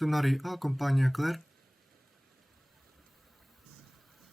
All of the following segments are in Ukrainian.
Сценарій А, компанія Клер.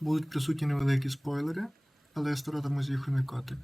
Будуть присутні невеликі спойлери, але я старатимусь їх уникати.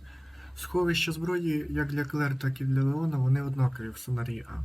Сховища зброї як для Клер, так і для Леона, вони однакові в сценарії А.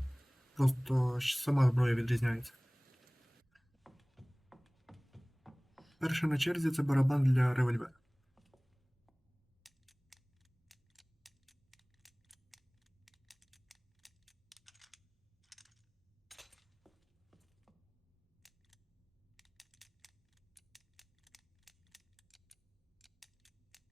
Просто сама зброя відрізняється. Перша на черзі це барабан для револьвера.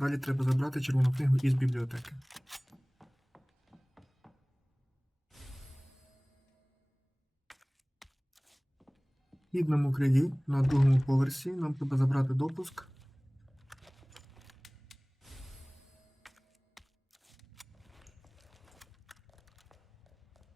Далі треба забрати червону книгу із бібліотеки. В хідному крилі на другому поверсі нам треба забрати допуск.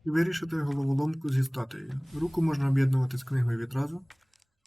І вирішити головоломку зі статуєю. Руку можна об'єднувати з книгою відразу.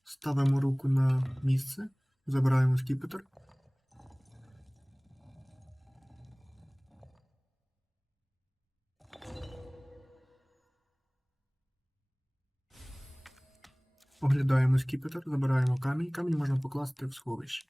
Ставимо руку на місце, забираємо скіпетр. Оглядаємо скіпетр, забираємо камінь. Камінь можна покласти в сховище.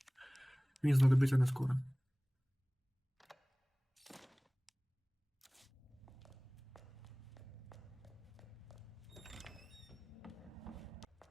Він знадобиться не скоро.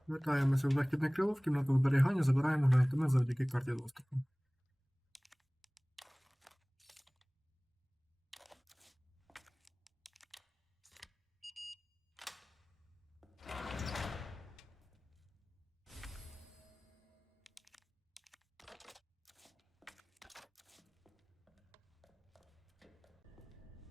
Вертаємося в західне крило, в кімнату зберігання, забираємо гранатомет завдяки карті доступу.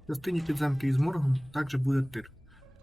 В частині підземки із моргом також буде тир.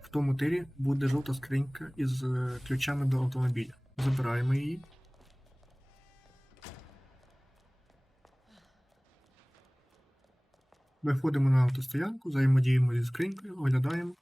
В тому тирі буде жовта скринька із е, ключами до автомобіля. Забираємо її. Виходимо на автостоянку, взаємодіємо зі скринькою, оглядаємо.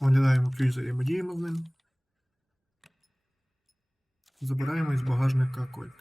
Оглядаємо ключ, взаємодіємо з ним. Забираємо із багажника кольт.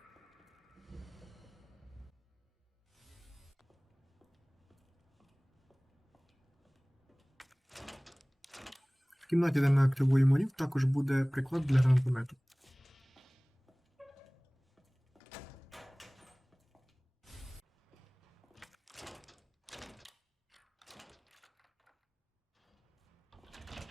В кімнаті, де ми активуємо рів, також буде приклад для гранатомету.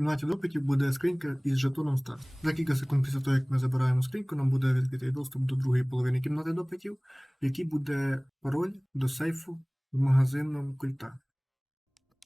Кімнаті допитів буде скринька із жетоном старт. За кілька секунд після того, як ми забираємо скриньку, нам буде відкритий доступ до другої половини кімнати допитів, в якій буде пароль до сейфу з магазином культа.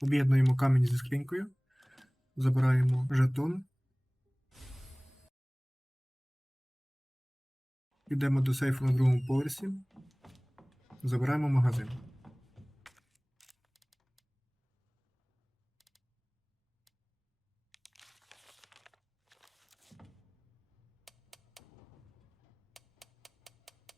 Об'єднуємо камінь зі скринькою, забираємо жетон. Йдемо до сейфу на другому поверсі. Забираємо магазин.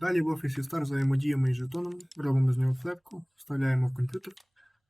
Далі в офісі Star взаємодіємо із жетоном, робимо з нього флепку, вставляємо в комп'ютер,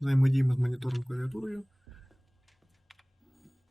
взаємодіємо з монітором клавіатурою.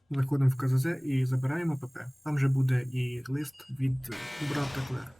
Заходимо в КЗЗ і забираємо ПП. Там же буде і лист від брата Клер.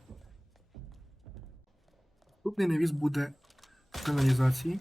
Наступний навіс буде в каналізації.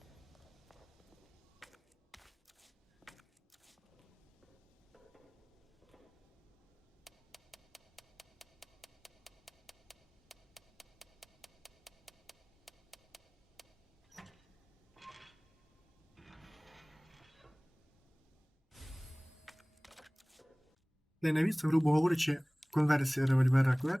Цей навіс, це, грубо говорячи, конверсія револьвера Клер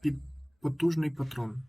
під потужний патрон.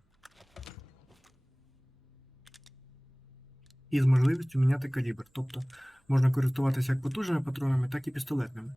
І з можливістю міняти калібр. Тобто можна користуватися як потужними патронами, так і пістолетними.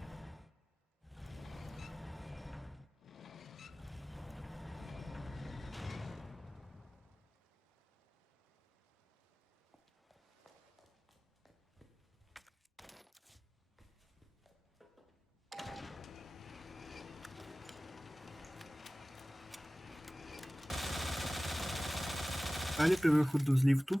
Далі при виходу з ліфту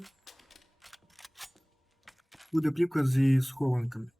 буде плівка зі схованками.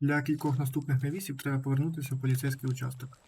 Для кількох наступних навісів треба повернутися в поліцейський участок.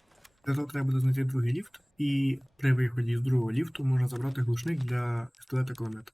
Для того треба буде знайти другий ліфт, і при виході з другого ліфту можна забрати глушник для пістолета кулемета.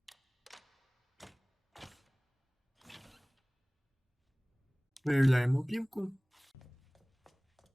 Виявляємо плівку.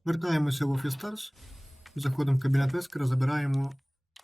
Вертаємося в Office Stars. Заходимо в кабінет Вескера, забираємо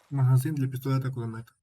магазин для пістолета кулемета.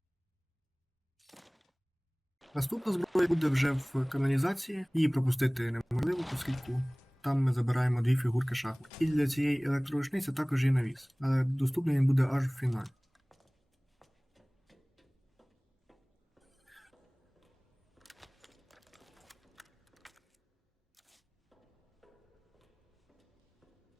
Наступна зброя буде вже в каналізації. Її пропустити неможливо, оскільки там ми забираємо дві фігурки шахмат. І для цієї електрорушниці також є навіс, але доступний він буде аж в фіналі.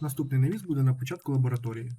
Наступний навіс буде на початку лабораторії.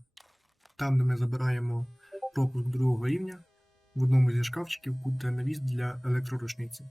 Там, де ми забираємо пропуск другого рівня, в одному зі шкафчиків буде навіс для електрорушниці.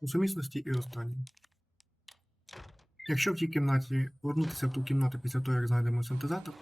У сумісності і останній. Якщо в тій кімнаті повернутися в ту кімнату після того, як знайдемо синтезатор,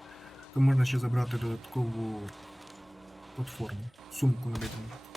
то можна ще забрати додаткову платформу, сумку наведену.